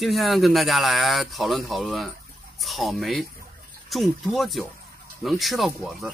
今天跟大家来讨论讨论，草莓种多久能吃到果子？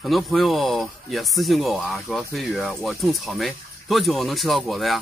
很多朋友也私信过我啊，说飞宇，我种草莓多久能吃到果子呀？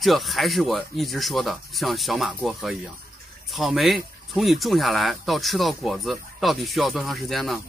这还是我一直说的，像小马过河一样，草莓从你种下来到吃到果子，到底需要多长时间呢？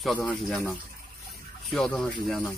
需要多长时间呢？需要多长时间呢？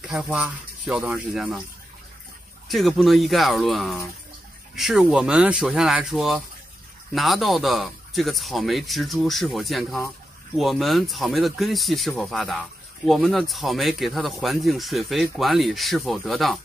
开花需要多长时间呢？这个不能一概而论啊。是我们首先来说，拿到的这个草莓植株是否健康，我们草莓的根系是否发达，我们的草莓给它的环境水肥管理是否得当，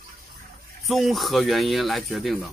综合原因来决定的。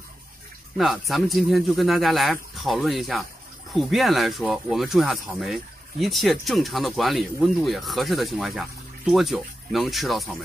那咱们今天就跟大家来讨论一下，普遍来说，我们种下草莓，一切正常的管理，温度也合适的情况下，多久能吃到草莓？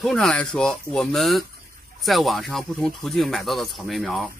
通常来说，我们。在网上不同途径买到的草莓苗，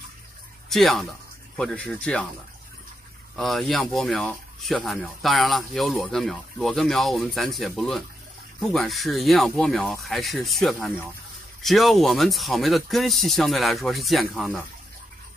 这样的或者是这样的，呃，营养波苗、血盘苗，当然了，也有裸根苗。裸根苗我们暂且不论，不管是营养波苗还是血盘苗，只要我们草莓的根系相对来说是健康的，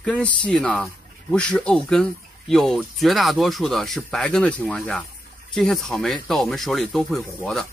根系呢不是沤根，有绝大多数的是白根的情况下，这些草莓到我们手里都会活的。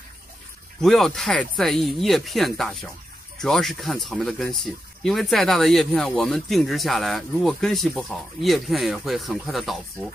不要太在意叶片大小。主要是看草莓的根系，因为再大的叶片，我们定植下来，如果根系不好，叶片也会很快的倒伏。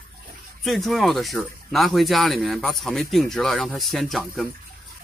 最重要的是拿回家里面把草莓定植了，让它先长根。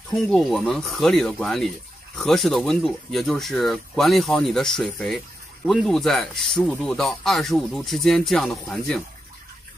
通过我们合理的管理，合适的温度，也就是管理好你的水肥，温度在十五度到二十五度之间这样的环境，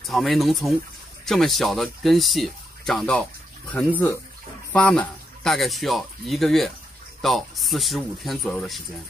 草莓能从这么小的根系长到盆子发满，大概需要一个月。到四十五天左右的时间，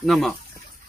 那么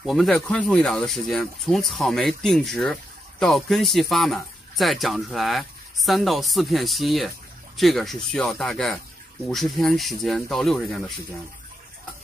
我们再宽松一点的时间，从草莓定植到根系发满，再长出来三到四片新叶，这个是需要大概五十天时间到六十天的时间，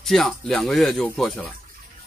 这样两个月就过去了。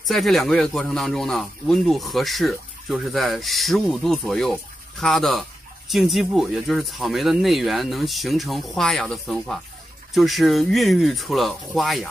在这两个月的过程当中呢，温度合适，就是在十五度左右，它的茎基部，也就是草莓的内缘，能形成花芽的分化，就是孕育出了花芽。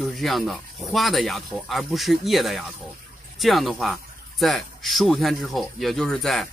就是这样的花的芽头，而不是叶的芽头。这样的话，在十五天之后，也就是在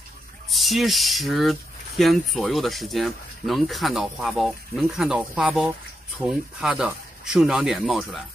七十天左右的时间，能看到花苞，能看到花苞从它的生长点冒出来。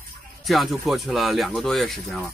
这样就过去了两个多月时间了。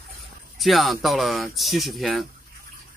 这样到了七十天，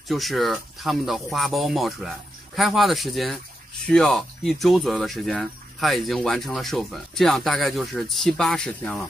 就是它们的花苞冒出来，开花的时间需要一周左右的时间，它已经完成了授粉。这样大概就是七八十天了。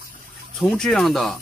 从这样的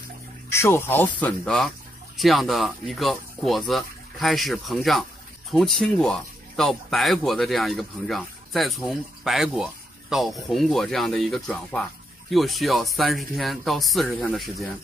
授好粉的这样的一个果子开始膨胀，从青果到白果的这样一个膨胀，再从白果到红果这样的一个转化，又需要三十天到四十天的时间。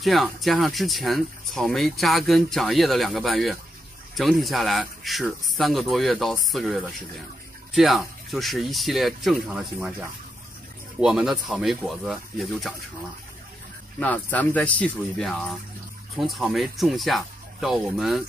这样加上之前草莓扎根长叶的两个半月，整体下来是三个多月到四个月的时间。这样就是一系列正常的情况下，我们的草莓果子也就长成了。那咱们再细数一遍啊，从草莓种下到我们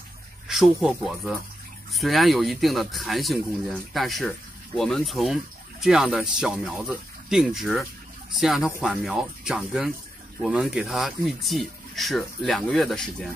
收获果子，虽然有一定的弹性空间，但是我们从这样的小苗子定植，先让它缓苗长根，我们给它预计是两个月的时间，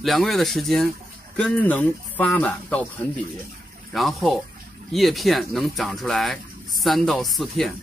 两个月的时间，根能发满到盆底，然后叶片能长出来三到四片。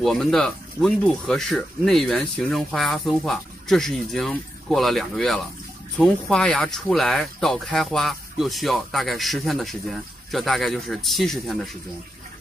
我们的温度合适，内源形成花芽分化，这是已经过了两个月了。从花芽出来到开花，又需要大概十天的时间，这大概就是七十天的时间。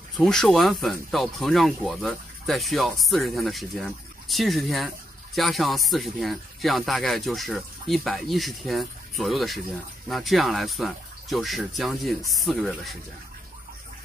从授完粉到膨胀果子，再需要四十天的时间，七十天加上四十天，这样大概就是一百一十天左右的时间。那这样来算，就是将近四个月的时间。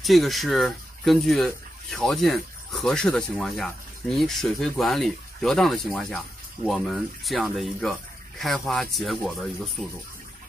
这个是根据条件。合适的情况下，你水肥管理得当的情况下，我们这样的一个开花结果的一个速度，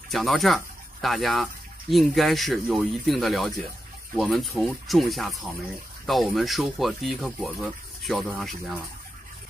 讲到这儿，大家应该是有一定的了解。我们从种下草莓到我们收获第一颗果子需要多长时间了？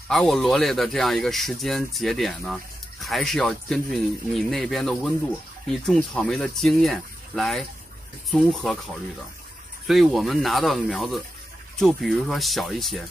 而我罗列的这样一个时间节点呢，还是要根据你你那边的温度、你种草莓的经验来综合考虑的。所以我们拿到的苗子。就比如说小一些，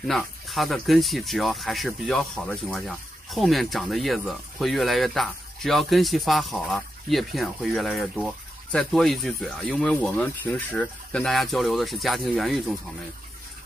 那它的根系只要还是比较好的情况下，后面长的叶子会越来越大。只要根系发好了，叶片会越来越多。再多一句嘴啊，因为我们平时跟大家交流的是家庭园艺种草莓，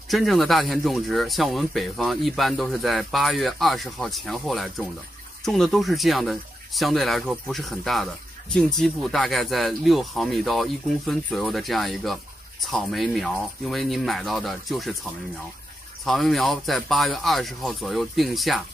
真正的大田种植，像我们北方一般都是在八月二十号前后来种的，种的都是这样的，相对来说不是很大的，茎基部大概在六毫米到一公分左右的这样一个草莓苗，因为你买到的就是草莓苗，草莓苗在八月二十号左右定下，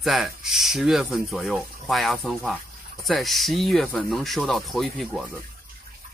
在十月份左右花芽分化，在十一月份能收到头一批果子。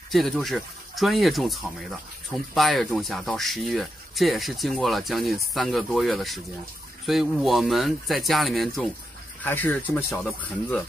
这个就是专业种草莓的，从八月种下到十一月，这也是经过了将近三个多月的时间。所以我们在家里面种，还是这么小的盆子，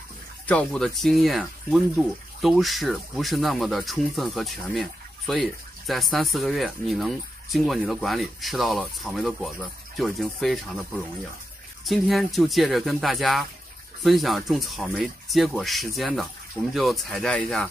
照顾的经验、温度都是不是那么的充分和全面。所以在三四个月，你能经过你的管理吃到了草莓的果子，就已经非常的不容易了。今天就借着跟大家分享种草莓结果时间的，我们就采摘一下。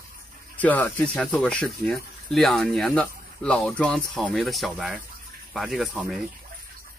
这之前做过视频，两年的老庄草莓的小白，把这个草莓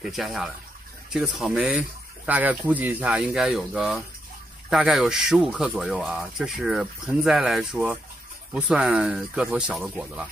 给摘下来。这个草莓大概估计一下，应该有个大概有十五克左右啊。这是盆栽来说不算个头小的果子了。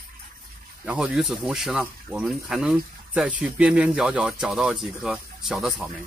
然后与此同时呢，我们还能再去边边角角找到几颗小的草莓。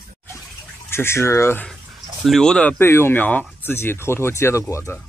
这是留的备用苗，自己偷偷结的果子。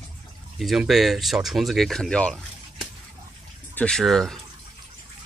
已经被小虫子给啃掉了。这是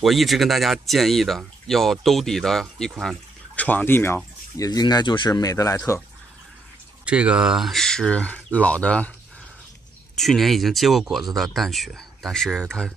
我一直跟大家建议的，要兜底的一款闯地苗，也应该就是美德莱特。这个是老的，去年已经结过果子的淡雪，但是它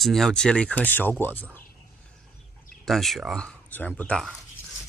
今年又结了一颗小果子。淡雪啊，虽然不大，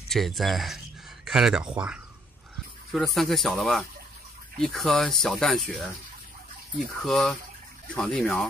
这也在开了点花。就这三颗小的吧，一颗小淡雪。一颗闯地苗，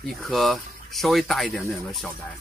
一颗稍微大一点点的小白。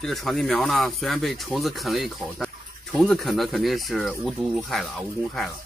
这个闯地苗呢，虽然被虫子啃了一口，但虫子啃的肯定是无毒无害的啊，无公害了。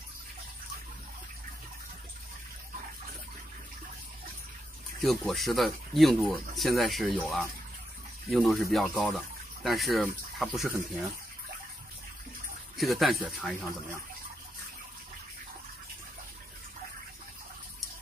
这个果实的硬度现在是有了，硬度是比较高的，但是它不是很甜。这个淡雪尝一尝怎么样？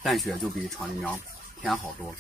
淡雪就比闯地苗甜好多。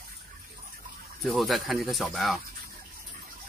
最后再看这颗小白啊，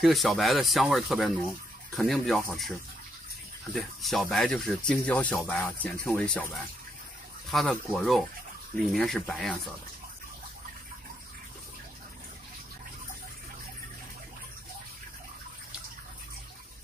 这个小白的香味特别浓，肯定比较好吃。对，小白就是京郊小白啊，简称为小白。它的果肉里面是白颜色的。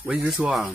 我一直说啊，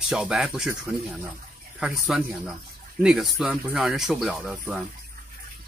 小白不是纯甜的，它是酸甜的。那个酸不是让人受不了的酸。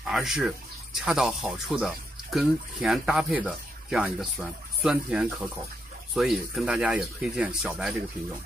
而是恰到好处的跟甜搭配的这样一个酸，酸甜可口，所以跟大家也推荐小白这个品种。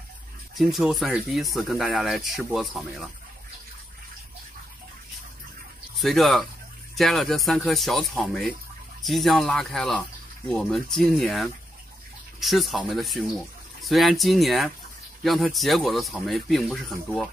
金秋算是第一次跟大家来吃播草莓了。随着摘了这三颗小草莓，即将拉开了我们今年吃草莓的序幕。虽然今年让它结果的草莓并不是很多，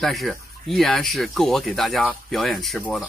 但是依然是够我给大家表演吃播的。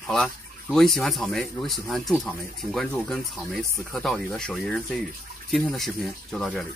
好了，如果你喜欢草莓，如果喜欢种草莓，请关注跟草莓死磕到底的手艺人飞宇。今天的视频就到这里。